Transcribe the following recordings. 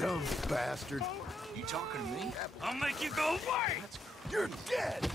dumb bastard. You talking to me? I'll make you go away! You're dead!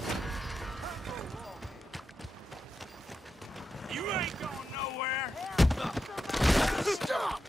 You ain't going nowhere! Stop!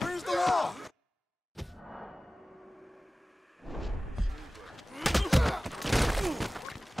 Where's the law?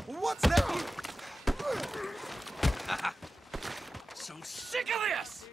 What's that? So sick of this!